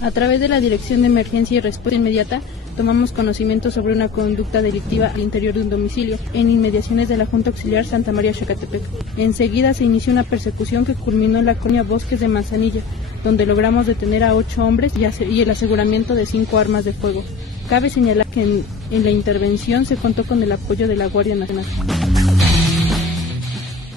A través de la Dirección de Emergencia y Respuesta Inmediata, tomamos conocimiento sobre una conducta delictiva al interior de un domicilio en inmediaciones de la Junta Auxiliar Santa María Chacatepec. Enseguida se inició una persecución que culminó en la colonia Bosques de Manzanilla, donde logramos detener a ocho hombres y el aseguramiento de cinco armas de fuego. Cabe señalar que en la intervención se contó con el apoyo de la Guardia Nacional.